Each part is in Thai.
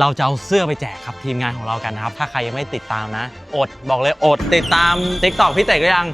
เราจะเอาเสื้อไปแจกครับทีมงานของเรากันนะครับ ถ้าใครยังไม่ติดตามนะ อดบอกเลยอดติดตาม t ิ k t o k พี่เต๋ก็ยัง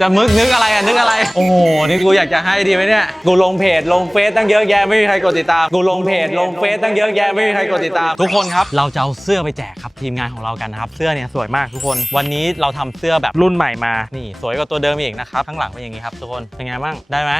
จะมึกนึกอะไรอะนึกอะไร โอ้โหนี่กูอยากจะให้ดีไหมเนี่ยกูลงเพจลงเฟซตั้งเยอะแยะไม่มีใครกดติดตามกูลงเพจลงเฟซตั้งเยอะแยะไม่มีใครกดติดตาม ทุกคนครับเราจะเอาเสื้อไปแจกครับทีมงานของเรากันนะครับ เสื้อเนี่ยสวยมากทุกคน วันนี้เราทำเสื้อแบบรุ่นใหม่มานี่ สวยกว่าตัวเดิมอีกนะครับข้างหลังเป็นอย่างนี้ครับทุกคนเป็นไงบ้างได้ไหม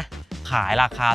ขายราคา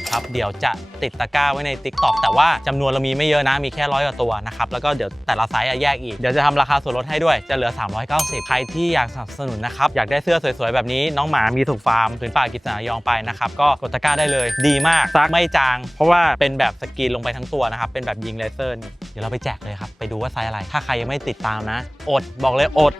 490 ครับ เดี๋ยวจะติดตะกร้าไว้ใน Tik t o k แต่ว่าจำนวนเรามีไม่เยอะนะ มีแค่ร้อยกว่าตัวนะครับ แล้วก็เดี๋ยวแต่ละไซส์อะแยกอีก เดี๋ยวจะทำราคาส่วนลดให้ด้วย จะเหลือ 390 ใครที่อยากสนับสนุนนะครับ อยากได้เสื้อสวยๆ แบบนี้ น้องหมามีถูกฟาร์มผืนป่ากิจนายองไปนะครับ ก็กดตะกร้าได้เลย ดีมาก ซักไม่จาง เพราะว่าเป็นแบบสกรีนลงไปทั้งตัวนะครับ เป็นแบบยิงเลเซอร์ เดี๋ยวเราไปแจกเลยครับ ไปดูว่าไซส์อะไร ถ้าใครยังไม่ติดตามนะ อด บอกเลยอด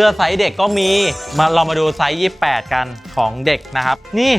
สื้อไซส์เด็กก็มีมาเรามาดูไซส์ 28 กันของเด็กนะครับ นี่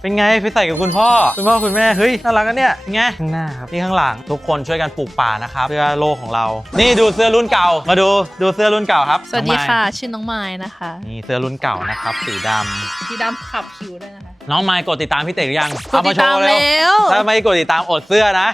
เป็นไงไปใส่กับคุณพ่อ คุณพ่อคุณแม่ เฮ้ย น่ารักกันเนี่ยเป็นไงข้างหน้าครับนี่ข้างหลังทุกคนช่วยกันปลูกป่านะครับเพื่อโลกของเรา นี่ดูเสื้อรุ่นเก่ามาดูดูเสื้อรุ่นเก่าครับสวัสดีน้องไมค่ะ ชื่อน้องไม้นะคะ นี่เสื้อรุ่นเก่านะครับสีดำพี่ดำขับผิวด้วยนะคะ น้องไมค์กดติดตามพี่เต๋หรือยังกดติดตามเอเร็แล้วถ้าไม่กดติดตามอดเสื้อนะ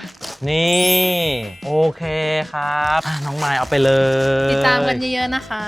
นี่ โอเคครับอะน้องไมค์เอาไปเลย ติดตามกันเยอะๆนะคะ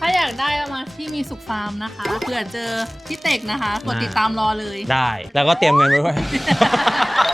ถ้าอยากได้เอามาที่มีสุขฟาร์มนะคะเผื่อเจอพี่เต็กนะคะ กดติดตามรอเลย ได้ แล้วก็เตรียมเงินไว้ด้วย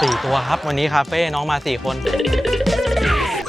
สี่ตัวครับ วันนี้คาเฟ่น้องมาสี่คน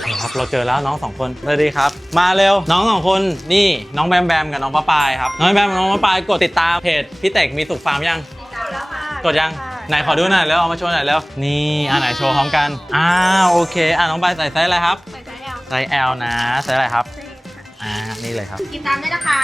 นี่ครับ เราเจอแล้วน้องสองคนสวัสดีครับ มาเร็ว น้องสองคนนี่น้องแบมแบมกับน้องป้าปายครับ น้องแบมกับน้องป้าปายกดติดตามเพจพี่เต็กมีสุขฟาร์มยัง กดยัง ไหนขอดูหน่อยแล้วเอามาโชว์หน่อยแล้ว นี่อ่าไหนโชว์พร้อมกัน อ้าวโอเค อะน้องปายใส่ไซส์อะไรครับ ใส่ไซส์ L ไซส์ L นะไซส์อะไรครับ อ่านี่เลยครับ ติดตามด้วยนะคะ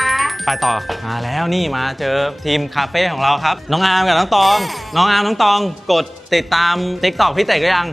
ไปต่อมาแล้วนี่มาเจอทีมคาเฟ่ของเราครับ น้องอาร์มกับน้องตอง น้องอาร์มน้องตองกดติดตาม t ิ k t o k พี่เต๋ก็ยัง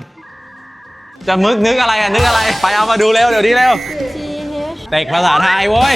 จะมึกนึกอะไรอะนึกอะไร ไปเอามาดูเร็วเดี๋ยวนี้เร็วเด็กภาษาไทยเว้ย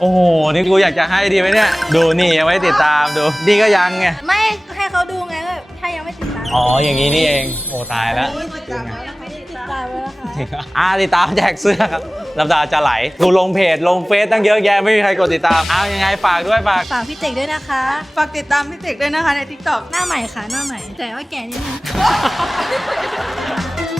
โอ้โห นี่กูอยากจะให้ดีไหมเนี่ย ดูนี่ยังไม่ติดตามดู นี่ก็ยังไง ไม่ให้เขาดูไงก็ถ้ายังไม่ติดตาม อ๋อ อย่างนี้นี่เอง โอ้ตายแล้ว ติดตามแล้วนะคะติดตามแล้วนะคะอ่าติดตามแจกเสื้อครับ น้ำตาจะไหลกูลงเพจลงเฟซตั้งเยอะแยะไม่มีใครกดติดตามเอายังไงฝากด้วยฝากฝากพี่เจกด้วยนะคะ ฝากติดตามพี่เจกด้วยนะคะใน TikTok หน้าใหม่ค่ะหน้าใหม่ แต่ว่าแก่นิดนึง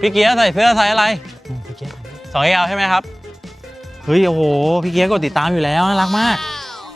พี่เกียร์ใส่เสื้อไซส์อะไรพี่เกียร์สองเอลใช่ไหมครับเฮ้ยโอ้โหพี่เกียร์กดติดตามอยู่แล้วน่ารักมาก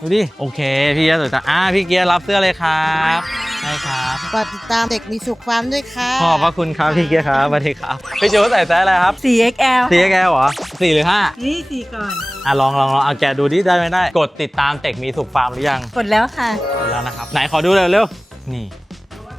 ดูดิโอเค พี่เกียร์กดติดตามอ่าพี่เกียร์รับเสื้อเลยครับ ใช่ครับฝากติดตามเด็กมีสุขฟาร์มด้วยค่ะขอบพระคุณครับพี่เกียร์ครับสวัสดีครับพี่จูใส่ไซส์อะไรครับ 4XL 4 XL เหรอ4หรือนี่สี่ก่อน5อะลองลองลองเอาแกะดูดิได้ไม่ได้ กดติดตามเต็กมีสุขฟาร์มหรือยังกดแล้วค่ะกดแล้วนะครับ ไหนขอดูเร็วเร็วนี่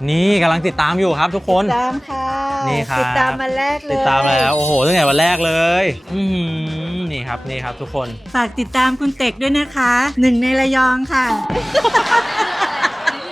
นี่กำลังติดตามอยู่ครับทุกคน ตามค่ะนี่ครับ ติดตามมาแรกเลยติดตามแล้วโอ้โหตั้งแต่วันแรกเลยอือหือนี่ครับนี่ครับทุกคน ฝากติดตามคุณเต็กด้วยนะคะ หนึ่งในระยองค่ะ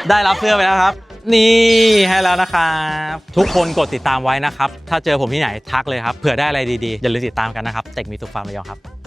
ได้รับเสื้อไปแล้วครับ นี่ให้แล้วนะครับทุกคนกดติดตามไว้นะครับ ถ้าเจอผมที่ไหนทักเลยครับเผื่อได้อะไรดีๆ อย่าลืมติดตามกันนะครับเต็กมีสุขฟาร์มระยองครับ